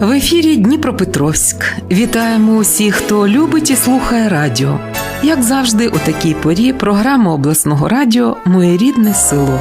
В ефірі Дніпропетровськ. Вітаємо усіх, хто любить і слухає радіо. Як завжди, у такій порі програма обласного радіо Моє рідне село.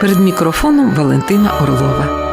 Перед мікрофоном Валентина Орлова.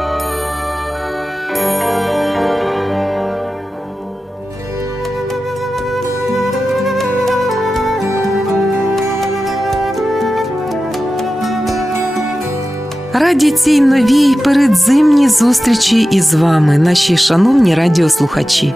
Раді цій новій передзимній зустрічі із вами, наші шановні радіослухачі.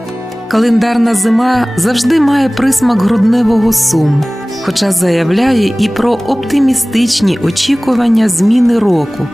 Календарна зима завжди має присмак грудневого суму, хоча заявляє і про оптимістичні очікування зміни року,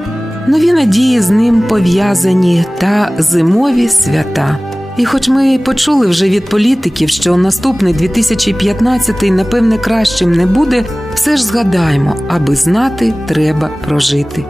нові надії з ним пов'язані та зимові свята. І, хоч ми почули вже від політиків, що наступний 2015 напевне кращим не буде, все ж згадаємо, аби знати, треба прожити.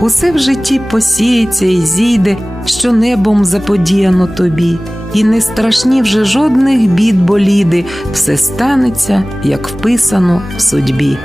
Усе в житті посіється і зійде, що небом заподіяно тобі, і не страшні вже жодних бід боліди, все станеться, як вписано в судьбі.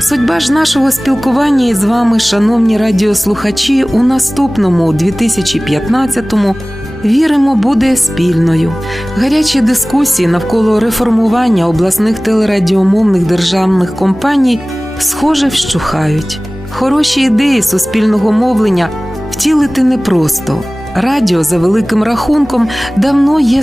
Судьба ж нашого спілкування із вами, шановні радіослухачі, у наступному 2015-му, віримо, буде спільною. Гарячі дискусії навколо реформування обласних телерадіомовних державних компаній схоже вщухають. Хороші ідеї суспільного мовлення втілити непросто. Радіо за великим рахунком давно є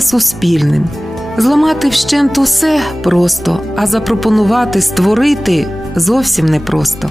суспільним. Зламати вщент усе просто, а запропонувати створити зовсім непросто.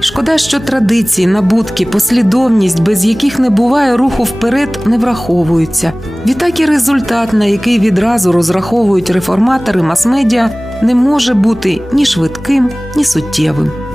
Шкода, що традиції, набутки, послідовність, без яких не буває руху вперед, не враховуються. Відтак і результат, на який відразу розраховують реформатори мас-медіа, не може бути ні швидким, ні суттєвим.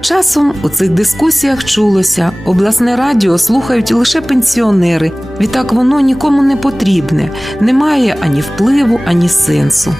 Часом у цих дискусіях чулося, обласне радіо слухають лише пенсіонери, відтак воно нікому не потрібне, не має ані впливу, ані сенсу.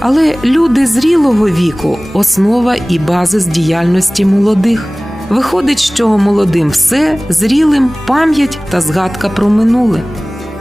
Але люди зрілого віку основа і базис діяльності молодих. Виходить, що молодим все, зрілим пам'ять та згадка про минуле.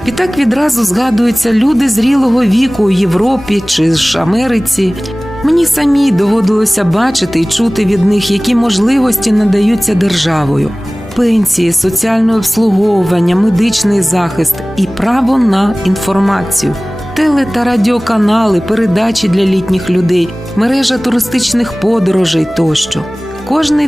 Відтак відразу згадуються люди зрілого віку у Європі чи ж Америці. Мені самій доводилося бачити і чути від них, які можливості надаються державою: пенсії, соціальне обслуговування, медичний захист і право на інформацію, теле та радіоканали, передачі для літніх людей, мережа туристичних подорожей тощо. Кожний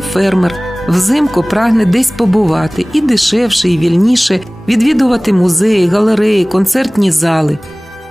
фермер взимку прагне десь побувати і дешевше, і вільніше відвідувати музеї, галереї, концертні зали.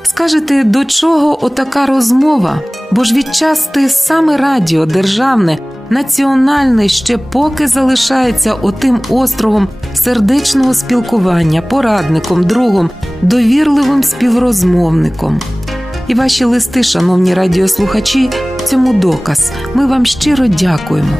Скажете, до чого отака розмова? Бо ж відчасти саме радіо державне, національне ще поки залишається отим островом сердечного спілкування, порадником, другом, довірливим співрозмовником. І ваші листи, шановні радіослухачі, цьому доказ. Ми вам щиро дякуємо.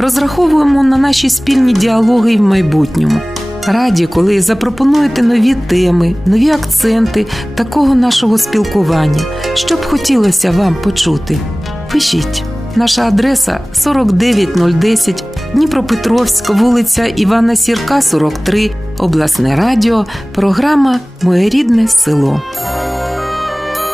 Розраховуємо на наші спільні діалоги і в майбутньому. Раді, коли запропонуєте нові теми, нові акценти такого нашого спілкування, що б хотілося вам почути. Пишіть. Наша адреса 49010 Дніпропетровськ, вулиця Івана Сірка, 43, обласне радіо, програма Моє рідне село.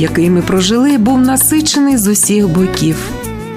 Який ми прожили, був насичений з усіх боків.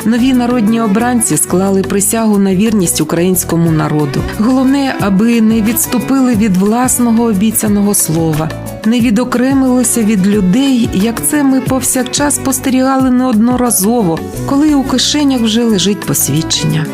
Нові народні обранці склали присягу на вірність українському народу. Головне, аби не відступили від власного обіцяного слова, не відокремилися від людей, як це ми повсякчас спостерігали неодноразово, коли у кишенях вже лежить посвідчення.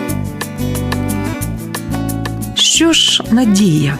Що ж надія?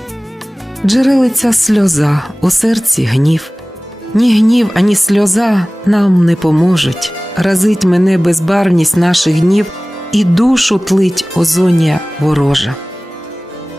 Джерелиця сльоза, у серці гнів. Ні гнів, ані сльоза нам не поможуть. Разить мене безбарвність наших днів і душу тлить озонія ворожа.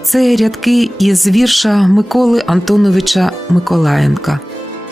Це рядки із вірша Миколи Антоновича Миколаєнка.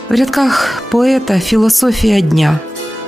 В рядках поета Філософія дня,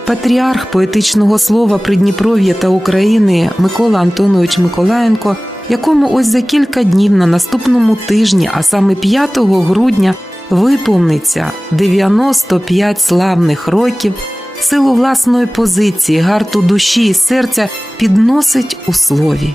патріарх поетичного слова Придніпров'я та України Микола Антонович Миколаєнко, якому ось за кілька днів на наступному тижні, а саме 5 грудня виповниться 95 славних років, силу власної позиції, гарту душі і серця підносить у слові.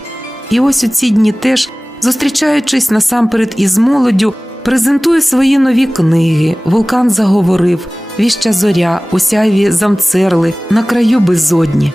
І ось у ці дні теж, зустрічаючись насамперед із молоддю, презентує свої нові книги. Вулкан заговорив, віща зоря, у сяйві замцерли на краю безодні.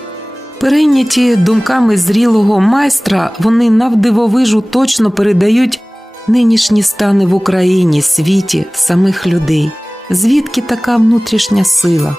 Перейняті думками зрілого майстра, вони навдивовижу точно передають нинішні стани в Україні, світі, самих людей. Звідки така внутрішня сила?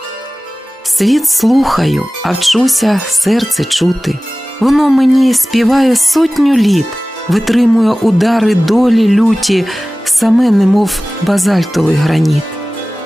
Світ слухаю, а вчуся серце чути. Воно мені співає сотню літ, витримує удари долі люті, саме немов базальтовий граніт.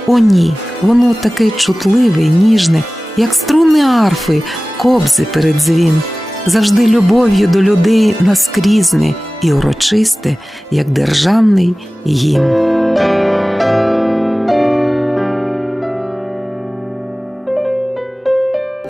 О, ні, воно таке чутливе, й ніжне, як струни арфи, кобзи перед дзвін, завжди любов'ю до людей наскрізне і урочисте, як державний гімн.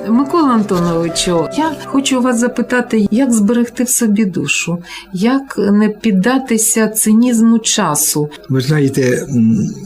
Микола Антоновичу, я хочу вас запитати, як зберегти в собі душу, як не піддатися цинізму часу. Ви знаєте,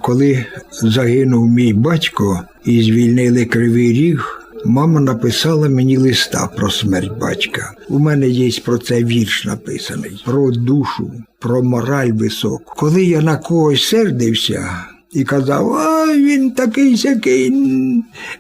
коли загинув мій батько і звільнили Кривий Ріг, мама написала мені листа про смерть батька. У мене є про це вірш написаний, про душу, про мораль високу. Коли я на когось сердився і казав, а він такий сякий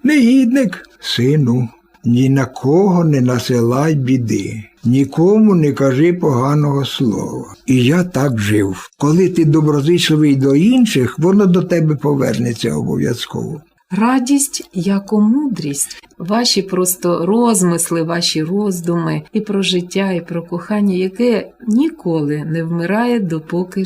негідник, сину. Ні на кого не насилай біди, нікому не кажи поганого слова. І я так жив. Коли ти доброзичливий до інших, воно до тебе повернеться обов'язково. Радість як мудрість, ваші просто розмисли, ваші роздуми і про життя, і про кохання, яке ніколи не вмирає, допоки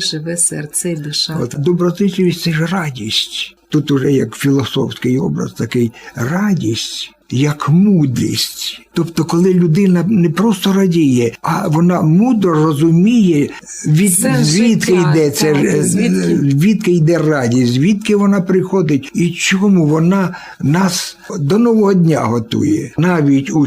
живе серце і душа. От доброзичливість це ж радість. Тут уже як філософський образ такий радість. Як мудрість. Тобто, коли людина не просто радіє, а вона мудро розуміє, від, звідки життя, йде це, е, звідки? звідки йде радість, звідки вона приходить і чому вона нас до нового дня готує. Навіть у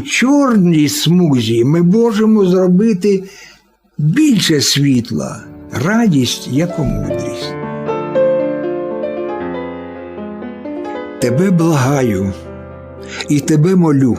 чорній смузі ми можемо зробити більше світла, радість як мудрість. Тебе благаю і тебе молю,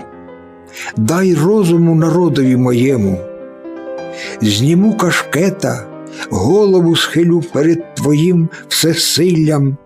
дай розуму народові моєму, зніму кашкета, голову схилю перед твоїм всесиллям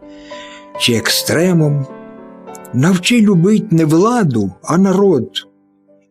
чи екстремом, навчи любить не владу, а народ,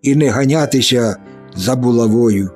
і не ганятися за булавою.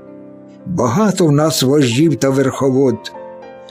Багато в нас вождів та верховод,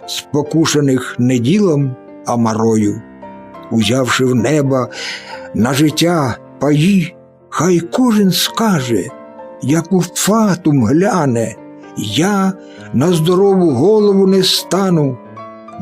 спокушених не ділом, а марою, узявши в неба на життя паї, хай кожен скаже, як у фатум гляне, я на здорову голову не стану,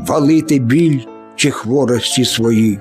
валити біль чи хворості свої.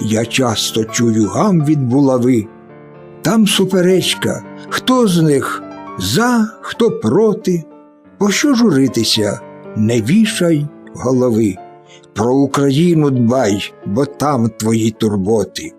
Я часто чую гам від булави, там суперечка, хто з них за, хто проти, пощо журитися, не вішай голови. Про Україну дбай, бо там твої турботи.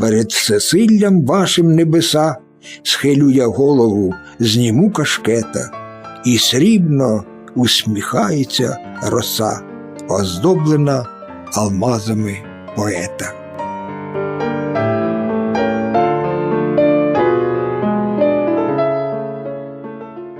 Перед всесиллям вашим небеса схилю я голову, зніму кашкета, і срібно усміхається роса, оздоблена алмазами поета.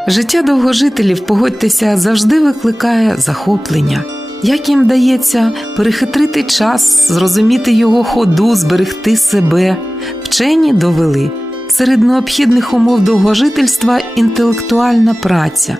Життя довгожителів, погодьтеся, завжди викликає захоплення. Як їм дається перехитрити час, зрозуміти його ходу, зберегти себе. Вчені довели серед необхідних умов довгожительства інтелектуальна праця,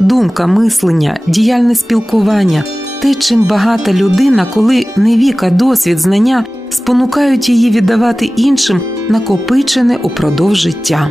думка, мислення, діяльне спілкування, те, чим багата людина, коли не вік, а досвід, знання спонукають її віддавати іншим накопичене упродовж життя.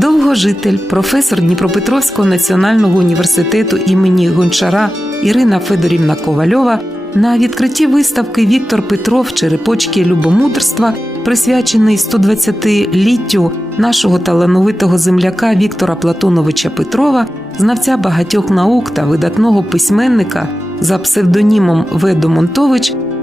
Довгожитель, професор Дніпропетровського національного університету імені Гончара Ірина Федорівна Ковальова на відкритті виставки Віктор Петров Черепочки любомудрства, присвячений 120-літтю нашого талановитого земляка Віктора Платоновича Петрова, знавця багатьох наук та видатного письменника за псевдонімом Ведо Монтович,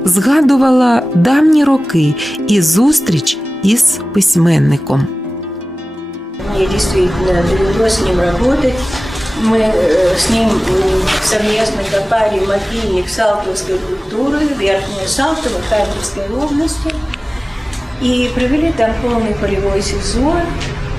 згадувала давні роки і зустріч із письменником. Мне действительно довелось с ним работать. Мы э, с ним совместно копали могильник Салтовской культуры, Верхняя Салтова, Харьковской области. И провели там полный полевой сезон.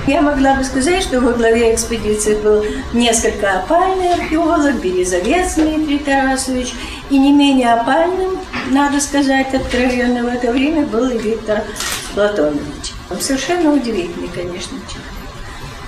Я могла бы сказать, что во главе экспедиции был несколько опальный археолог, Березовец Дмитрий Тарасович, и не менее опальным, надо сказать откровенно, в это время был и Виктор Платонович. Он совершенно удивительный, конечно, человек.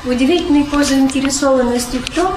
Удивительный по заинтересованности в том,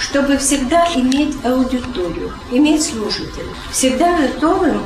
чтобы всегда иметь аудиторию, иметь слушателя, всегда готовым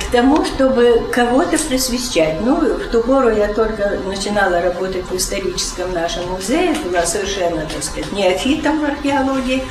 к тому, чтобы кого-то просвещать. Ну, в ту пору я только начинала работать в историческом нашем музее, была совершенно, так сказать, неофитом в археологии.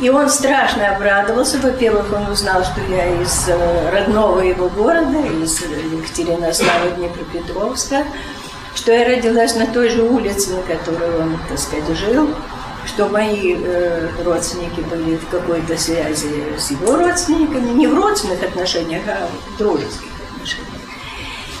И он страшно обрадовался. Во-первых, он узнал, что я из э, родного его города, из Екатеринослава Днепропетровска, что я родилась на той же улице, на которой он, так сказать, жил, что мои э, родственники были в какой-то связи с его родственниками, не в родственных отношениях, а в дружеских отношениях.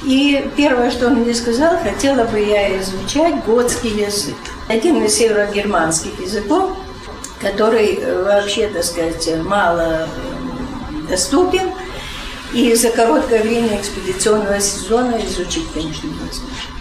И первое, что он мне сказал, хотела бы я изучать готский язык. Один из северогерманских языков, который э, вообще, так сказать, мало э, доступен, и за короткое время экспедиционного сезона изучить, конечно, невозможно.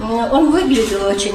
Он выглядел очень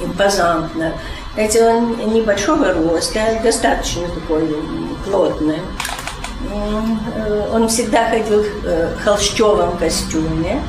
импозантно. Знаете, он небольшого роста, достаточно такой плотный. Э, Он всегда ходил в холщовом костюме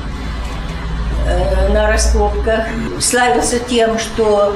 э, на раскопках. Славился тем, что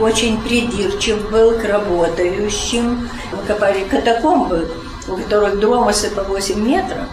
очень придирчив был к работающим. Мы копали катакомбы, у которых дромосы по 8 метров,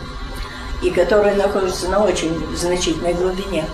и которые находятся на очень значительной глубине.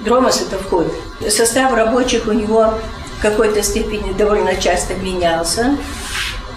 Дромос это вход. Состав рабочих у него в какой-то степени довольно часто менялся,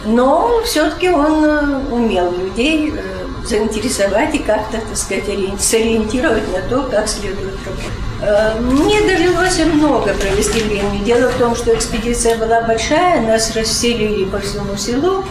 но все-таки он э, умел людей э, заинтересовать и как-то, так сказать, сориентировать на то, как следует работать. Э, Мне довелось много провести времени. Дело в том, что экспедиция была большая, нас расселили по всему селу,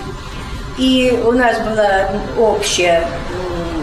и у нас была общая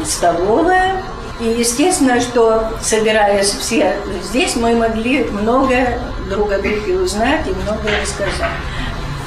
столовая, и естественно, что собираясь все здесь, мы могли много друг о друге узнать и много рассказать.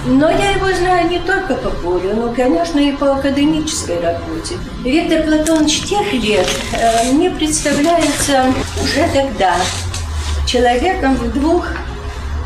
Но я его знаю не только по полю, но, конечно, и по академической работе. Виктор Платонович тех лет э, мне представляется уже тогда человеком в двух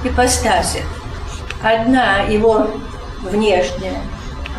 ипостасях. Одна его внешняя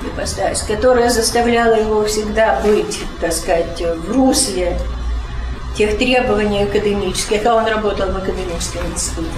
ипостась, которая заставляла его всегда быть, так сказать, в русле тех требований академических, а он работал в академическом институте,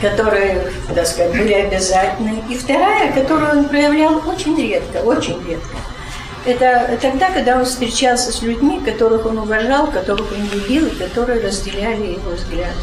которые, так сказать, были обязательны. И вторая, которую он проявлял очень редко, очень редко. Это тогда, когда он встречался с людьми, которых он уважал, которых он любил и которые разделяли его взгляд.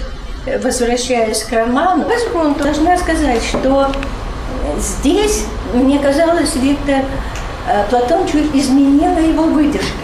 Возвращаясь к роману, он должна сказать, что здесь, мне казалось, Виктор э, Платоновичу изменила его выдержка.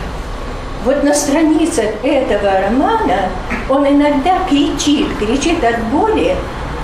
Вот на страницах этого романа он иногда кричит, кричит от боли,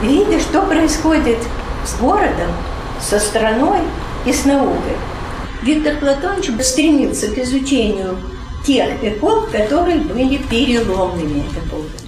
видя, что происходит с городом, со страной и с наукой. Виктор Платонович стремился к изучению тех эпох, которые были переломными эпохами.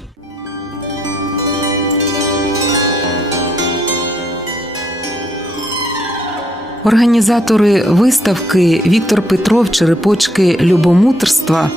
Організатори виставки Віктор Петров Черепочки любомутрства,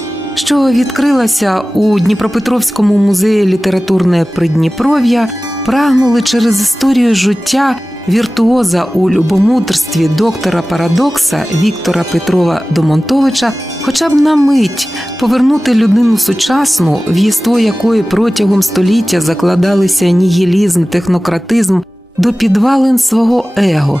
що відкрилася у Дніпропетровському музеї літературне Придніпров'я, прагнули через історію життя віртуоза у любомудрстві доктора Парадокса Віктора Петрова Домонтовича, хоча б на мить повернути людину сучасну, в якої протягом століття закладалися нігілізм, технократизм до підвалин свого его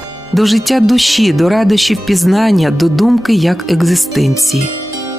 до життя душі, до радощів пізнання, до думки як екзистенції.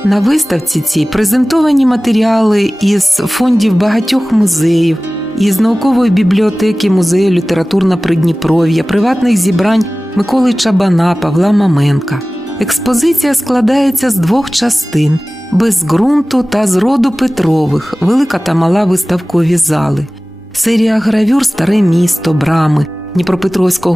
На виставці цій презентовані матеріали із фондів багатьох музеїв, із наукової бібліотеки музею літературна Придніпров'я, приватних зібрань Миколи Чабана, Павла Маменка. Експозиція складається з двох частин без ґрунту та з роду Петрових, велика та мала виставкові зали. Серія гравюр Старе місто, брами. Дніпропетровського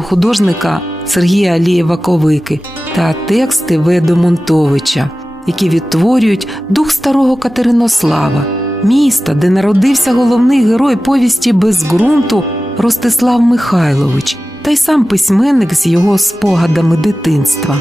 художника Сергія Алієва Ковики та тексти Ведо Монтовича, які відтворюють дух старого Катеринослава, міста, де народився головний герой повісті без ґрунту Ростислав Михайлович, та й сам письменник з його спогадами дитинства.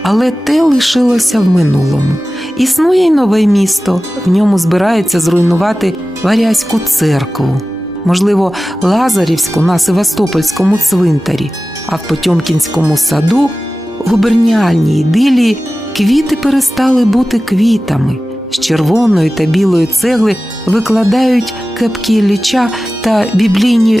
але те лишилося в минулому. Існує й нове місто, в ньому збираються зруйнувати Варязьку церкву, можливо, Лазарівську на Севастопольському цвинтарі, а в Потьомкінському саду, губерніальній ідилії, квіти перестали бути квітами. З червоної та білої цегли викладають кепки Ілліча та біблійні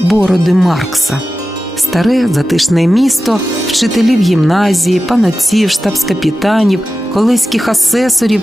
бороди Маркса. Старе затишне місто, вчителів гімназії, панаців, штабс-капітанів, колеських асесорів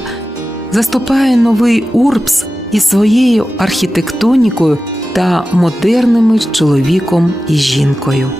заступає новий Урбс із своєю архітектонікою та модерними чоловіком і жінкою.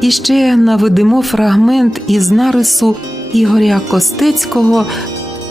І ще наведемо фрагмент із нарису Ігоря Костецького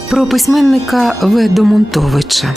про письменника Ведо Монтовича.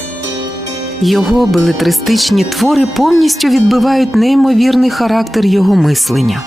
Його белетристичні твори повністю відбивають неймовірний характер його мислення.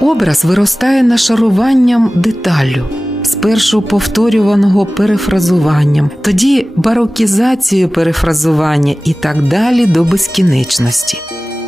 Образ виростає нашаруванням деталлю, спершу повторюваного перефразуванням, тоді барокізацією перефразування і так далі до безкінечності.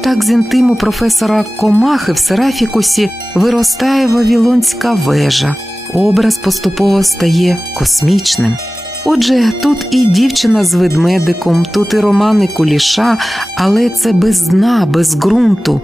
Так з інтиму професора Комахи в Серафікусі виростає Вавілонська вежа, образ поступово стає космічним. Отже, тут і дівчина з ведмедиком, тут і романи куліша, але це без дна, без ґрунту.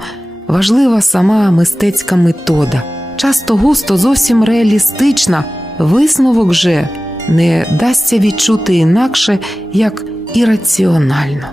Важлива сама мистецька метода. Часто густо зовсім реалістична, висновок же не дасться відчути інакше, як ірраціонально.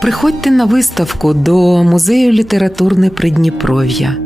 Приходьте на виставку до музею літературне Придніпров'я.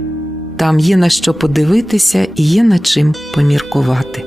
Там є на що подивитися і є над чим поміркувати.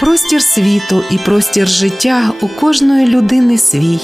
Простір світу і простір життя у кожної людини свій.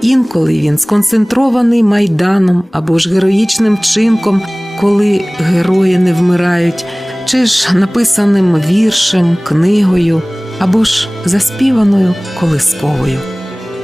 Інколи він сконцентрований майданом або ж героїчним чинком, коли герої не вмирають, чи ж написаним віршем, книгою або ж заспіваною колисковою.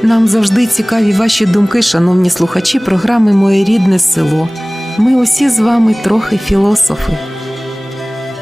Нам завжди цікаві ваші думки, шановні слухачі програми Моє рідне село. Ми усі з вами трохи філософи.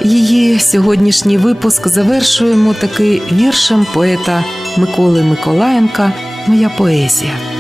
Її сьогоднішній випуск завершуємо таки віршем поета Миколи Миколаєнка Моя поезія.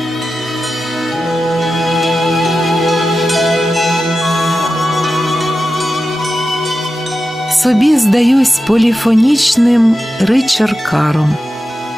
Собі здаюсь поліфонічним ричаркаром.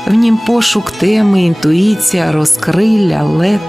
В нім пошук теми, інтуїція, розкрилля, лед.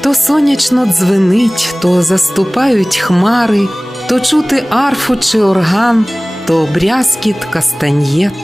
То сонячно дзвенить, то заступають хмари, то чути арфу чи орган, то брязкіт кастаньєт.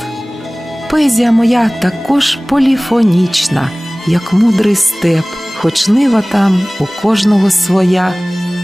Поезія моя також поліфонічна, як мудрий степ, хоч нива там у кожного своя,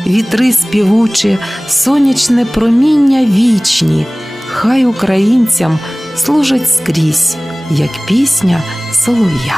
вітри співучі, сонячне проміння вічні, хай українцям служать скрізь, як пісня солов'я.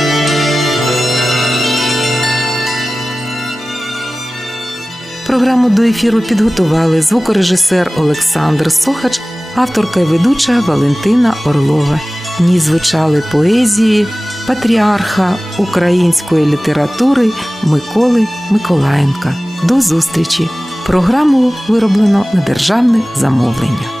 Програму до ефіру підготували звукорежисер Олександр Сохач, авторка і ведуча Валентина Орлова. В ній звучали поезії патріарха української літератури Миколи Миколаєнка. До зустрічі! Програму вироблено на державне замовлення.